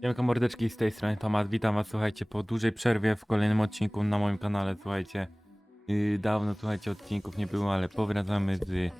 Siemka mordeczki z tej strony Tomat, witam was słuchajcie po dużej przerwie w kolejnym odcinku na moim kanale, słuchajcie. Yy, dawno słuchajcie odcinków nie było, ale powracamy z yy,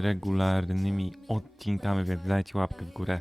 regularnymi odcinkami, więc dajcie łapkę w górę,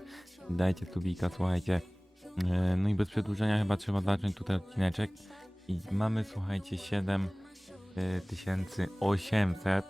dajcie subika, słuchajcie. Yy, no i bez przedłużenia chyba trzeba zacząć tutaj odcineczek. I mamy słuchajcie 7800.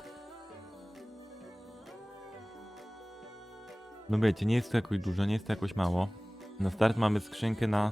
No wiecie, nie jest to jakoś dużo, nie jest to jakoś mało. Na start mamy skrzynkę na.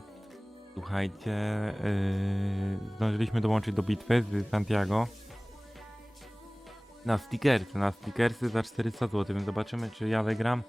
Słuchajcie, yy, zdążyliśmy dołączyć do bitwy z Santiago. Na stickersy, na stickersy za 400 zł, więc zobaczymy czy ja wygram.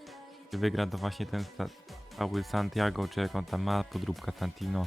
Czy wygra to właśnie ten cały Santiago, czy jak on tam ma, podróbka Santino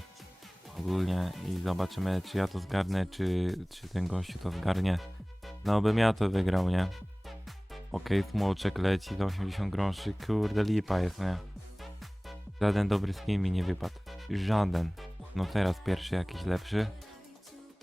ogólnie i zobaczymy czy ja to zgarnę, czy, czy ten gościu to zgarnie. No bym ja to wygrał, nie? Okej, smoczek leci za 80 groszy, kurde lipa jest, nie? Żaden dobry skin mi nie wypadł. Żaden. No teraz pierwszy jakiś lepszy.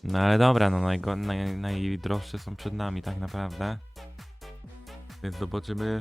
No ale dobra, no naj, najdroższe są przed nami tak naprawdę. Więc zobaczymy.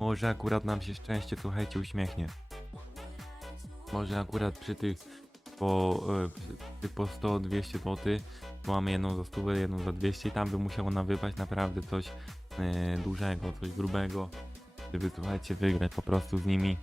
Może akurat nam się szczęście, słuchajcie, uśmiechnie. Może akurat przy tych po, e, przy po 100-200 zł mamy jedną za 100, jedną za 200 i tam by musiało nam wypaść naprawdę coś e, dużego, coś grubego żeby słuchajcie wygrać po prostu z nimi.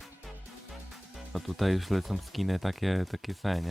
No tutaj już lecą skiny takie, takie se?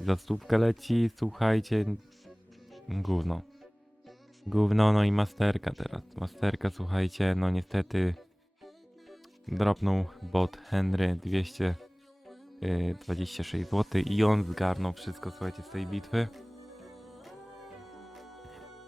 Za stówkę leci, słuchajcie, gówno. Gówno, no i masterka teraz. Masterka, słuchajcie, no niestety dropnął bot Henry 226 zł i on zgarnął wszystko, słuchajcie, z tej bitwy.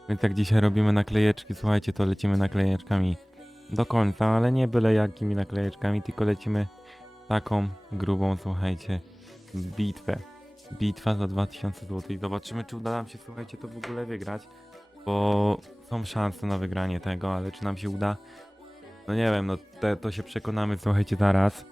Więc jak dzisiaj robimy naklejeczki, słuchajcie, to lecimy naklejeczkami do końca, ale nie byle jakimi naklejeczkami, tylko lecimy taką grubą, słuchajcie, bitwę. Bitwa za 2000 zł zobaczymy, czy uda nam się, słuchajcie, to w ogóle wygrać, bo są szanse na wygranie tego, ale czy nam się uda? No nie wiem, no te, to się przekonamy, słuchajcie, zaraz.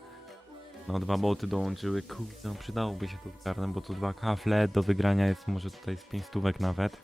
No dwa boty dołączyły, kurde, no przydałoby się to zgarnąć, bo to dwa kafle, do wygrania jest może tutaj z 5 stówek nawet.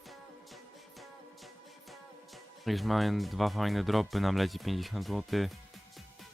Już mają dwa fajne dropy, nam leci 50 zł.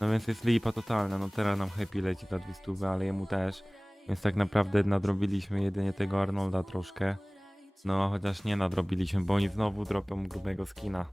No więc jest lipa totalna, no teraz nam Happy leci za 200, ale jemu też. Więc tak naprawdę nadrobiliśmy jedynie tego Arnolda troszkę. No chociaż nie nadrobiliśmy, bo oni znowu dropią grubego skina.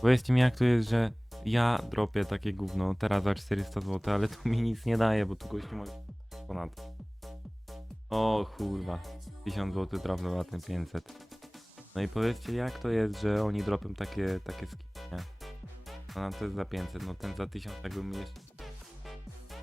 Powiedzcie mi jak to jest, że ja dropię takie gówno teraz za 400 zł, ale to mi nic nie daje, bo tu gościu ma ponad. O kurwa, 1000 zł drobno na tym 500. No i powiedzcie, jak to jest, że oni dropią takie, takie skiny, nie? No jest za 500, no ten za 1000 jakbym jeszcze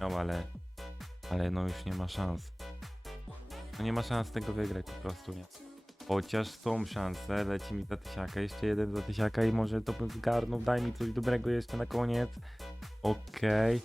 miał, ale, ale no już nie ma szans. No nie ma szans tego wygrać po prostu, nie? Chociaż są szanse, leci mi za tysiaka, jeszcze jeden za tysiaka i może to bym zgarnął, daj mi coś dobrego jeszcze na koniec. Okej.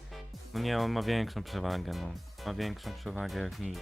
No nie, on ma większą przewagę, no. Ma większą przewagę jak nic.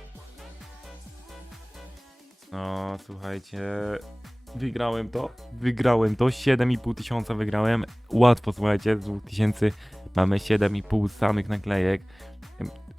No, słuchajcie, Wygrałem to. Wygrałem to. 7,5 tysiąca wygrałem. Łatwo, słuchajcie, z 2000 mamy 7,5 samych naklejek.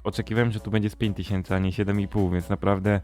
Oczekiwałem, że tu będzie z 5 tysięcy, a nie 7,5, więc naprawdę,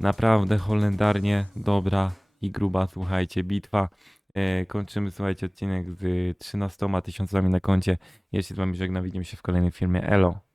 naprawdę holendarnie dobra i gruba, słuchajcie, bitwa. E, kończymy, słuchajcie, odcinek z 13 tysiącami na koncie. Ja z wami żegnam, widzimy się w kolejnym filmie. Elo!